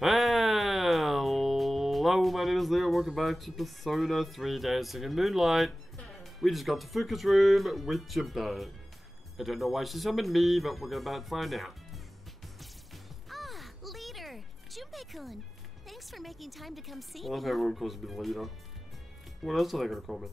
Hello, my name is Leo. Welcome back to Persona 3 Dancing in Moonlight. We just got to Fuuka's room with Junpei. I don't know why she summoned me, but we're gonna find out. Ah, leader, Junpei-kun. Thanks for making time to come see I love me. how everyone calls me leader. What else are they gonna call me?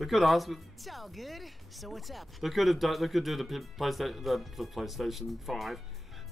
They could ask me. It's all good. So what's up? They could have done. They could do the PlayStation, the, the PlayStation Five,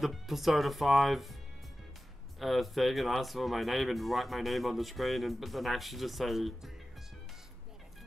the Persona Five uh, thing, and ask for my name and write my name on the screen, and but then actually just say.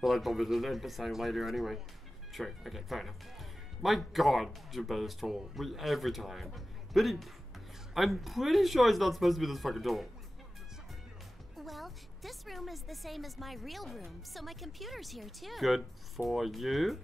Well, I'd probably end up saying later anyway. True. Okay, fair enough. My God, Junpei is tall. We, every time, but he, I'm pretty sure he's not supposed to be this fucking tall. Well, this room is the same as my real room, so my computer's here too. Good for you.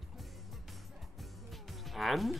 And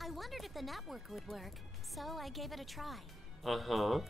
I wondered if the network would work, so I gave it a try. Uh huh.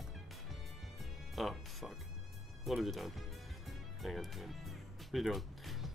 Oh, fuck. What have you done? Hang on, hang on. What are you doing?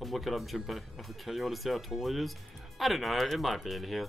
I'm looking up Junpei. Okay, you want to see how tall he is? I don't know, it might be in here.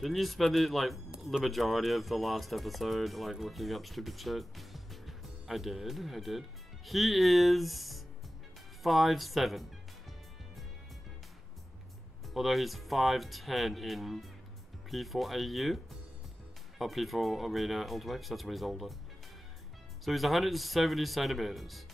Didn't you spend it, like, the majority of the last episode, like, looking up stupid shit? I did, I did. He is... five seven. Although he's 5'10 in P4AU. Oh, P4 Arena Ultimax, that's when he's older. So he's 170 centimeters.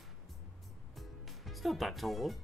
It's not that tall.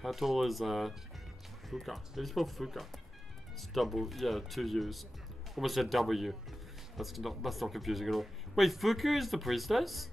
How tall is uh Fuuka? You spell Fuuka? It's double yeah, two U's. Almost said W. That's not that's not confusing at all. Wait, Fuku is the priestess?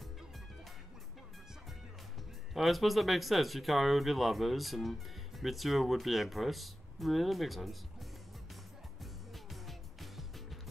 Uh, I suppose that makes sense. Yukari would be lovers and Mitsuo would be empress. Yeah, that makes sense.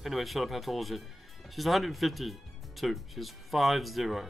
Anyway, shut up, she? She's 152. She's 5'0.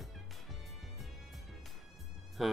Huh.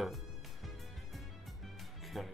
Okay.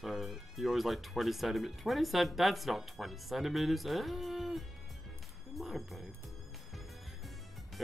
So, you're always like 20 centimeters. 20 cent? That's not 20 centimeters. Eh, it might be.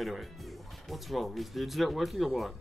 Anyway, what's wrong? Is the internet working or what?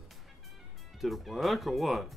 Did it work or what?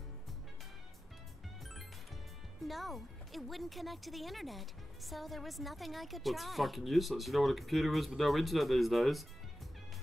No, it wouldn't connect to the internet, so there was nothing I could Well, it's fucking useless. You know what a computer is with no internet these days?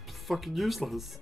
Fucking useless.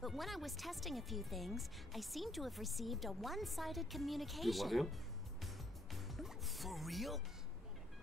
But when I was testing a few things, I seem to have received a one-sided You communication. what? For real?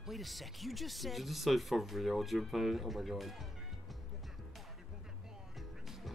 Wait a sec. You just said. Did you just say for real, Junpei? Oh my god.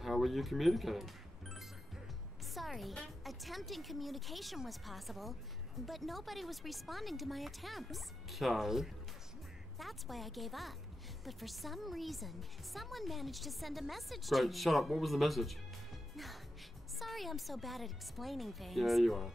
How were you communicating? Sorry, attempting communication was possible, but nobody was responding to my attempts. Okay. That's why I gave up. But for some reason, someone managed to send a message to Great, me. shut up. What was the message? Sorry I'm so bad at explaining things. Yeah, you are.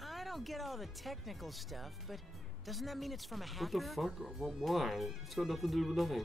I don't get all the technical stuff, but doesn't that mean it's from a hacker? What the fuck? Well, why? It's got nothing to do with nothing.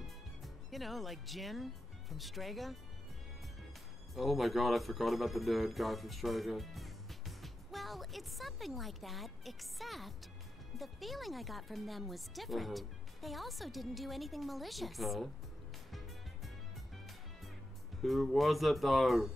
You know, like Jin from Strega. Oh my god, I forgot about the nerd guy from Strega. Well, it's something like that, except the feeling I got from them was different. Uh-huh. They also didn't do anything malicious. Okay. Who was it though?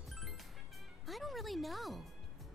I don't really know.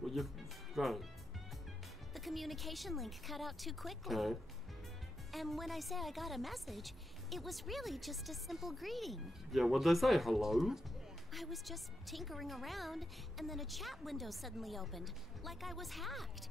Well, you. Great. The communication link cut out too quickly. Okay. And when I say I got a message, it was really just a simple greeting. Yeah, what'd they say? Hello? I was just tinkering around, and then a chat window suddenly opened, like I was hacked.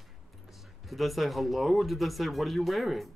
Did they say hello or did they say what are you wearing?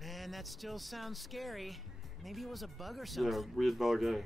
Man, that still sounds scary. Maybe it was a bug or something. Yeah, something. weird bug, eh?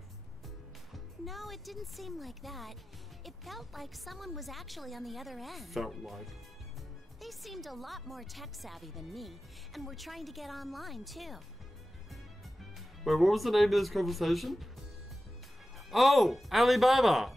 No, it didn't seem like that. It felt like someone was actually on the other end. Felt like. They seemed a lot more tech savvy than me, and were trying to get online too. Wait, what was the name of this conversation? Oh, Alibaba.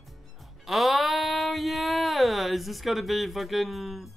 Oh yeah, is this gonna be fucking?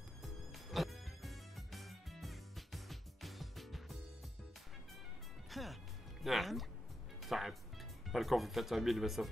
Huh. Yeah. Sorry, I had a coffee fit, so I muted myself.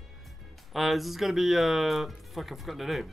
Uh, is this gonna be uh? Fuck, I've forgotten her name.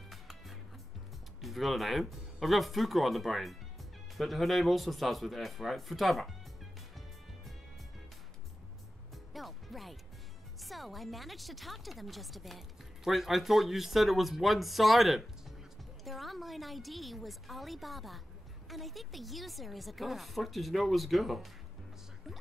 You forgot her name? I've got Fuku on the brain, but her name also starts with F, right? Futaba. Oh, right. So I managed to talk to them just a bit. Wait, I thought you said it was one-sided. Their online ID was Alibaba, and I think the user is a girl. How girl. the fuck did you know it was a girl?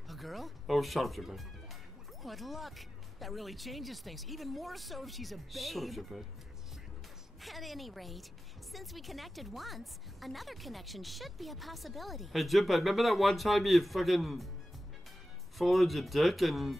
A girl. Oh, shut up, Junpei. What luck. That really changes things, even more so if she's a babe. Shut up, babe. At any rate, since we connected once, another connection should be a possibility. Hey, Junpei, remember that one time you fucking followed your dick and,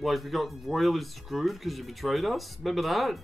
like, we got royally screwed because you betrayed us? Remember that?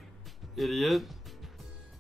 Idiot.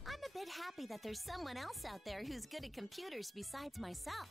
I'm a bit happy that there's someone else out there who's good at computers besides myself.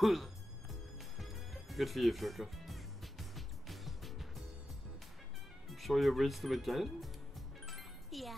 Good for you, Fuuka. I'm sure you'll reach them again? Yeah.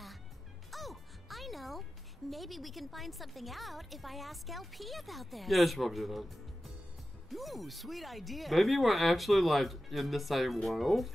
Oh, I know. Maybe we can find something out if I ask LP about this. Yeah, I should probably do that. Ooh, sweet idea. Maybe we're actually, like, in the same world.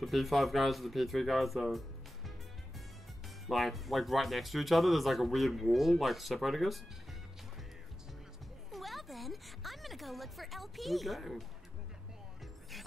The P5 guys and the P3 guys are, like, like right next to each other. There's, like, a weird wall, like, separating us. Well then, I'm gonna go look for LP. Okay.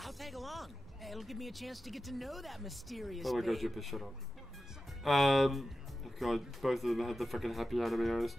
I'll tag along. It'll give me a chance to get to know that mysterious Oh my god, babe. Jupiter, shut up. Um, oh god, both of them had the fucking happy anime eyes.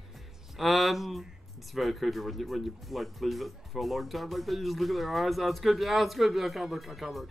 Um, it's very creepy when you when you like leave it for a long time like that. You just look at their eyes. Ah, it's creepy. Ah, it's creepy. I can't look. I can't look.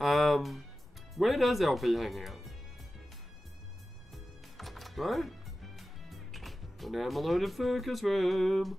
Um, where does LP hang out? Right. And I'm alone in Focus Room.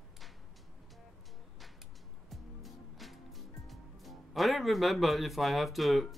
I don't remember if I have to.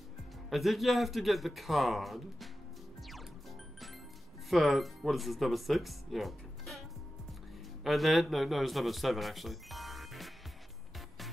I think you have to get the card for what is this number six? Yeah. Uh, and then no, no, it's number seven actually.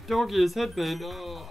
Doggy is headband. Oh.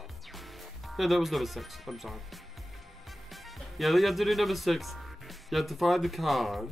No, that was number six. I'm sorry. Yeah, you have to do number six. You have to find the card.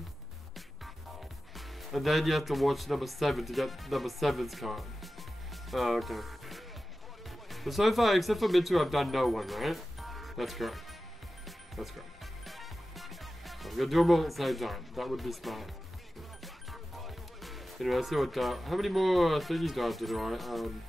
And then you have to watch number seven to get number seven's card. Oh, okay. But so far, except for Mitsu, I've done no one, right? That's correct. That's correct. So I'm gonna do them all at the same time. That would be smart. Anyway, let's see what, uh, how many more uh, I have to do? I, um,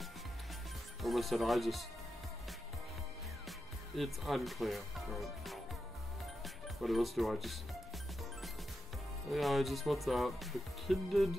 almost said I just, it's unclear, right? What else do I just, yeah, I just, what's up? The kindred,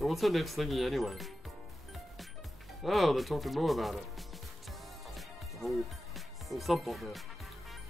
oh, what's the next thingy anyway? Oh, they're talking more about it. The whole, whole subplot there.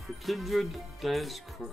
The Kindred Dance Crew.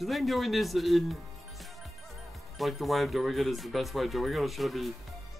Do you think doing this in, like, the way I'm doing it is the best way of doing it, or should I be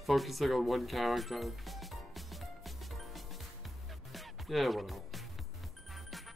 focusing on one character? Yeah, whatever.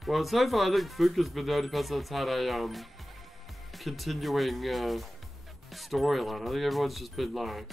Well, so far I think Fuuka's been the only person that's had a, um, continuing, uh, storyline. I think everyone's just been like,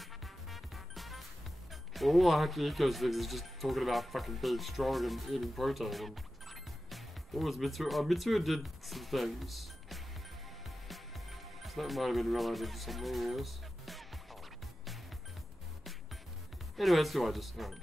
all Akihiko's things is just talking about fucking being strong and eating protein. And what was Mitsuru? Oh, Mitsu did some things. That might have been related to something else. Anyway, let's do I just. Alright.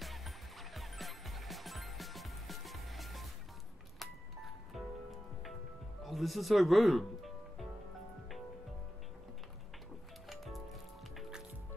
Oh, this is her room.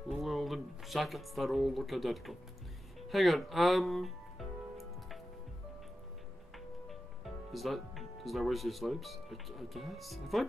Well, the jackets that all look identical. Hang on, um... Is that... Is that where she sleeps? I, I guess? I...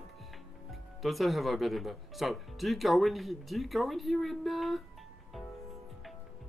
Don't say have I been in there. So, do you go in here... Do you go in here in, uh...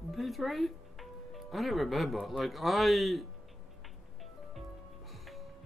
in P3? I don't remember. Like, I...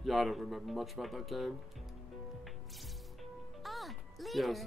Yeah, I don't remember much about that game. Ah, leader. Yes.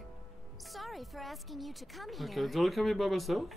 Sorry for asking you to come here. Okay, did I come in by myself?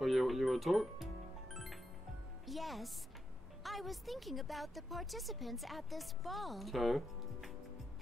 Or you, you want to talk? Yes. I was thinking about the participants at this ball. Okay,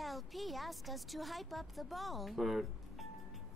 LP asked us to hype up the ball. right.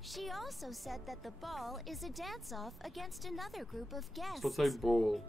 She also said that the ball is a dance-off against another group of guests. Let's say ball.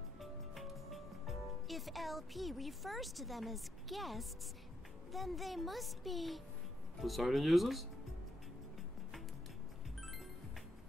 If LP refers to them as guests, then they must be... Persona users?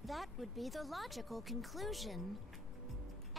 That would be the logical conclusion.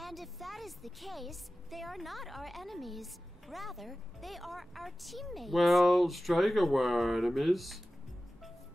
And if that is the case, they are not our enemies. Rather, they are our teammates. Well, Strega were enemies.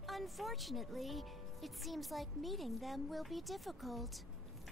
Unfortunately, it seems like meeting them will be difficult.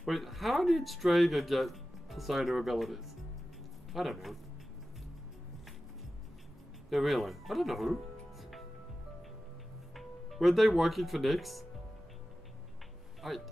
Wait, how did Strega get Persona abilities? I don't know. Yeah, really? I don't know. Were they working for Nyx? I...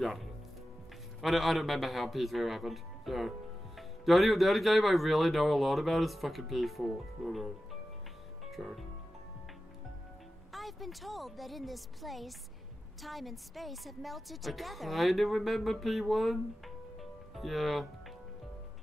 Yeah, I don't know. I don't, I don't remember how P3 happened. Yeah. The only, the only game I really know a lot about is fucking P4. Oh no. True. I've been told that in this place, time and space have melted together. I kinda remember P1. Yeah.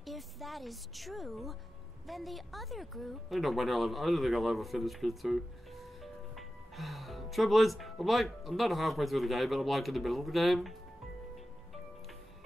If that is true, then the other group I don't know when I'll ever, I don't think I'll ever finish P2. Trouble is, I'm like, I'm not halfway through the game, but I'm like in the middle of the game.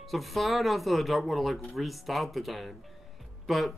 So far enough that I don't want to like restart the game. But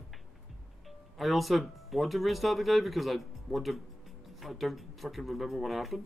I also want to restart the game because I want to, I don't fucking remember what happened.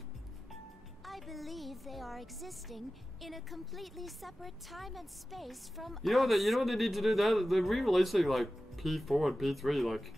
I believe they are existing in a completely separate time and space from You know what? They, you know what they need to do now? They're re-releasing like P4 and P3 like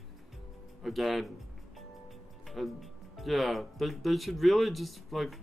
again, and yeah, they they should really just like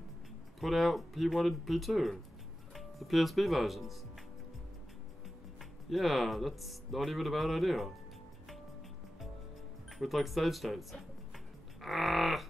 put out P1 and P2, the PSP versions. Yeah, that's not even a bad idea. With like save states. Ah.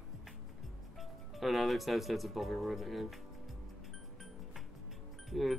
Don't know. I think save states would probably ruin the game. Yeah.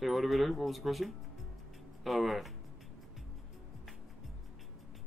Hey, what are we doing? What was the question? Oh, right.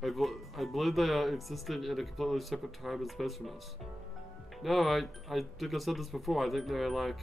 I, bel I believe they are existing in a completely separate time and space from us. No, I, I think I said this before. I think they're like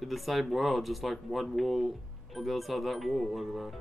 in the same world, just like one wall on the other side of that wall over there.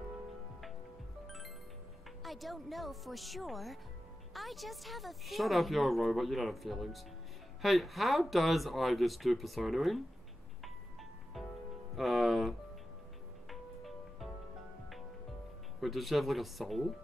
I don't know for sure. I just have a feeling. Shut up, you're a robot. You don't have feelings. Hey, how does Aigis do personaing? Uh. Wait, does she have like a soul?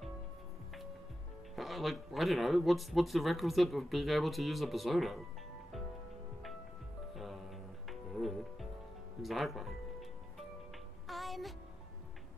Uh, like, I don't know. What's what's the requisite of being able to use a persona? Exactly. I'm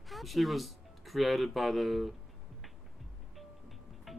happy. She was created by the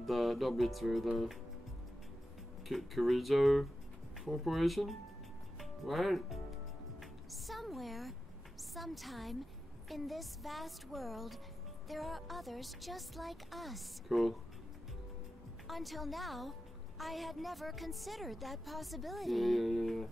the not Mitsuru, the K- Kirijo Corporation, right? Somewhere, sometime, in this vast world, there are others just like us. Cool. Until now, I had never considered that possibility. Yeah, yeah, yeah.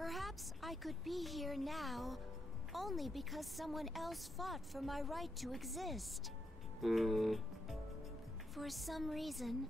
Perhaps I could be here now only because someone else fought for my right to exist. Uh, For some reason,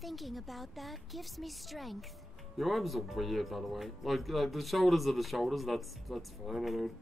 thinking about that gives me strength. your arms are weird, by the way. Like, like the shoulders are the shoulders. That's that's fine. I don't.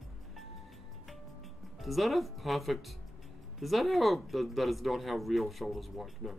Does that have perfect? Is that how? That, that is not how real shoulders work. No.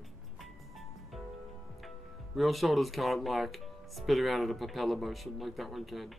Real shoulders can't like spin around in a propeller motion like that one can.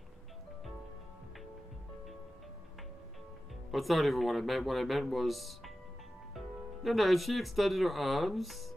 That's not even what I meant. What I meant was. No, no, if she extended her arms,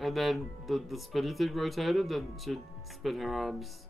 and then the, the spinny thing rotated, then she'd spin her arms.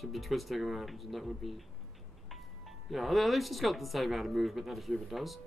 She'd be twisting her arms, and that would be. Yeah, I think she's got the same amount of movement that a human does.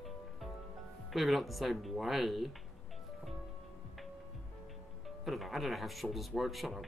Maybe not the same way. I don't know. I don't know how shoulders work. Shut up.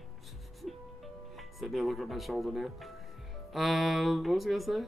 Sitting there looking at my shoulder now. Um, what was I gonna say?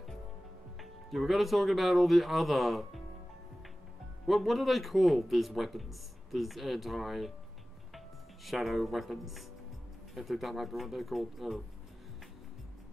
Yeah, we're gonna talk about all the other. What what do they call these weapons? These anti shadow weapons. I think that might be what they're called. Oh.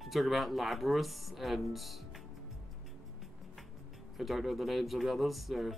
We talk about Labrys and I don't know the names of the others. Yeah.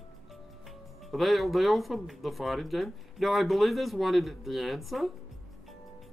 Are they are they all from the fighting game? No, I believe there's one in the answer.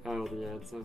Oh, the answer.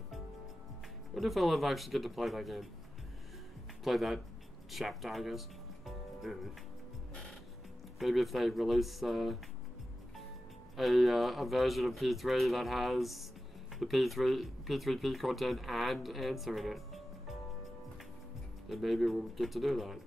What if I'll ever actually get to play that game? Play that chapter, I guess. Mm. Maybe if they release uh, a uh, a version of P3 that has the P3 P3P content and answer in it, then maybe we'll get to do that.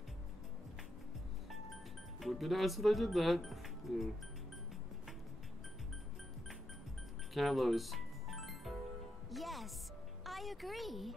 Would be nice if they did that. Can't lose. Yes, I agree.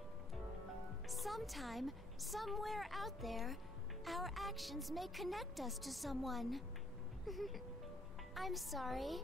Sometime, somewhere out there, our actions may connect us to someone. I'm sorry.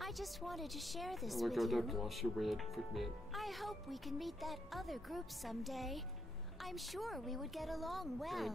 I just wanted to share this Oh with god, you. don't blush, you're weird. Freak me out. I hope we can meet that other group someday. I'm sure we would get along well.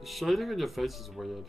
The shading on your face is weird.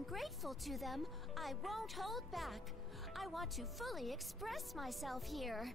I'm grateful to them, I won't hold back. I want to fully express myself here.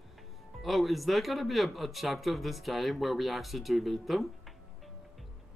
Oh, is there gonna be a, a chapter of this game where we actually do meet them?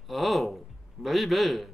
Oh, maybe.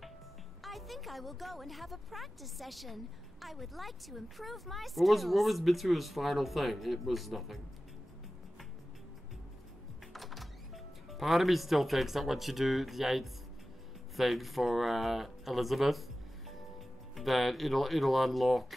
I think I will go and have a practice session. I would like to improve my skills. What was what was Mitsu's final thing? It was nothing. Part of me still thinks that once you do the eighth thing for uh, Elizabeth, that it'll it'll unlock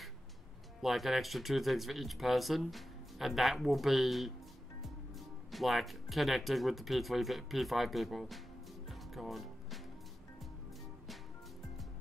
like an extra two things for each person, and that will be like connecting with the P three P five people. God.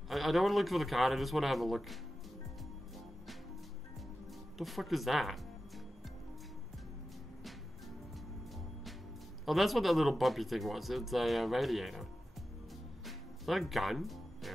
I, I don't want to look for the card. I just want to have a look. The fuck is that? Oh, that's what that little bumpy thing was. It's a uh, radiator. Is that a gun? Yeah.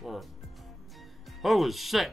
What? Holy shit!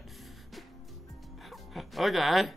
okay.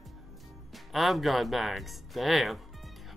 I'm going max. Damn.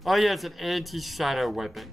Oh yeah, it's an anti-shadow weapon.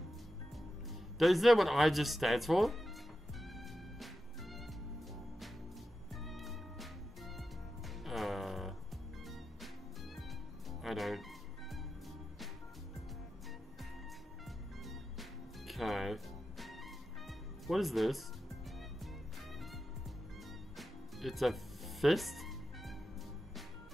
Is that what I just stands for? Uh, I don't. Okay. What is this? It's a fist?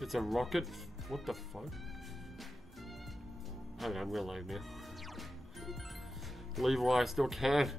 It's a rocket? What the fuck? Okay, I'm gonna leave now. Leave while I still can.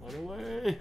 Run away.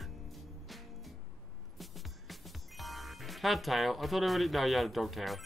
Cat tail. I thought I already. No, you had a dog tail.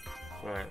Alright.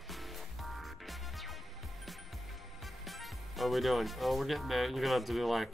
What are we doing? Oh, we're getting there. You're gonna have to do like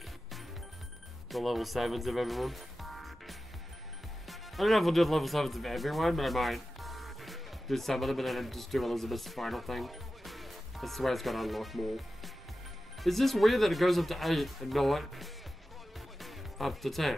the level 7s of everyone. I don't know if I'll do the level 7s of everyone, but I might do some of them and then just do Elizabeth's final thing. I swear it's gonna unlock more. Is this weird that it goes up to 8 and not up to 10.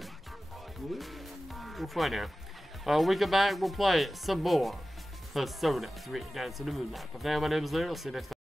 We'll find out. Uh, we come back, we'll play some more Persona 3 Dance in the Moonlight. But now, my name is Larry. I'll see you next time.